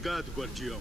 Obrigado, guardião.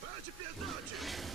Pede piedade!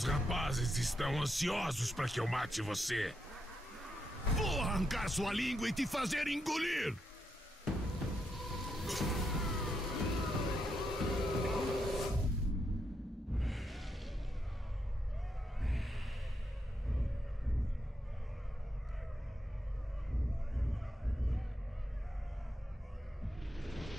Meus rapazes estão ansiosos para que eu mate você. Vou arrancar sua língua e te fazer engolir!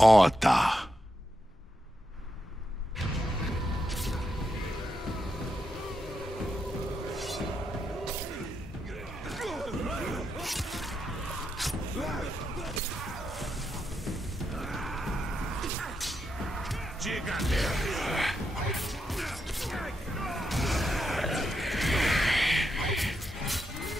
on.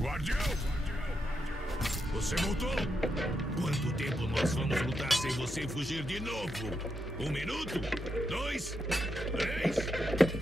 Guardião! Você voltou? Quanto tempo nós vamos lutar sem você fugir de novo? Um minuto? Dois? Três?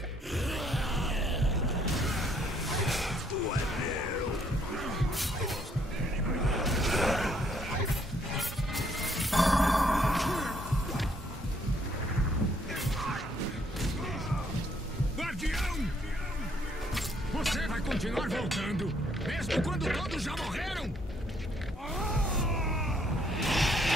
Vai continuar voltando, mesmo quando todos já morreram?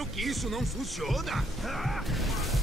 Esqueceu que isso não funciona? Não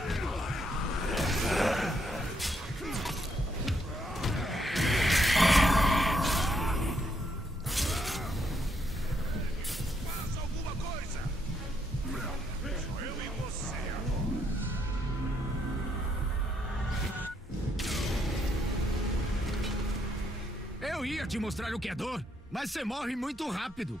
te mostrar o que é dor, mas você morre muito rápido.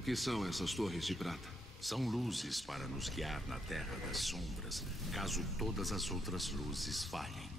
O que são essas torres de prata? São luzes para nos guiar na Terra das Sombras, caso todas as outras luzes falhem.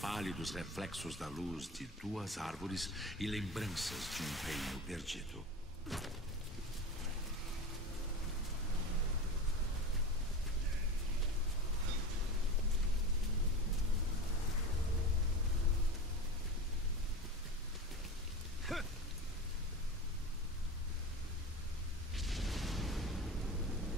Pálidos reflexos da luz de duas árvores e lembranças de um reino perdido.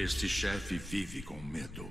Este chefe vive com medo.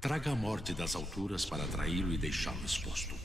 Traga a morte das alturas para atraí-lo e deixá-lo exposto.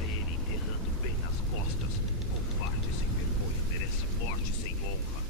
Ele enterrando bem nas costas. Covarde sem vergonha merece morte sem honra.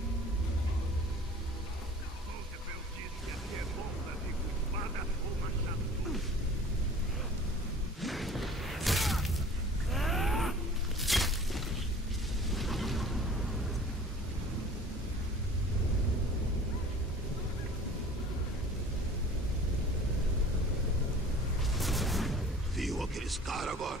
Aqueles caras agora?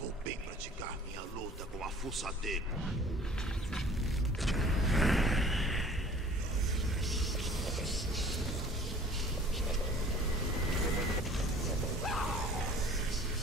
Vou bem praticar minha luta com a força dele.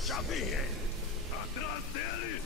Já vi ele! Atrás dele!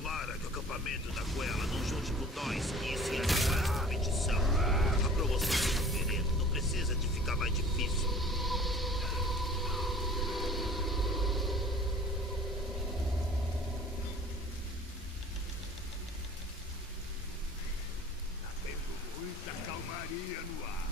Tomara que o acampamento da Goela não junte nós e esse animal de competição. A promoção do Figueiredo não precisa de ficar mais difícil. Tá tendo muita calmaria no ar.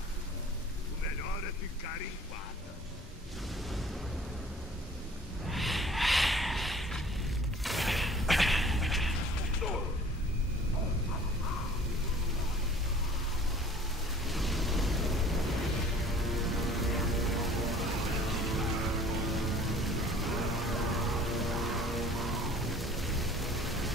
O melhor é ficar em guarda.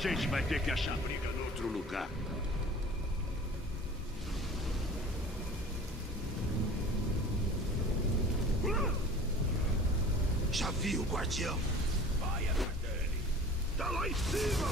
Gente vai ter que achar briga no outro lugar. Já vi o guardião. Vai atrás dele. Tá lá em cima!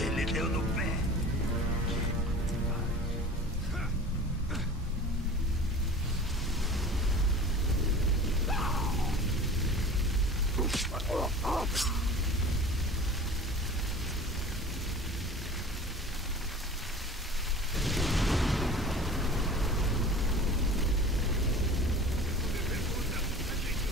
Ele deu no pé.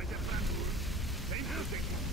O capitão devia mandar nós é pra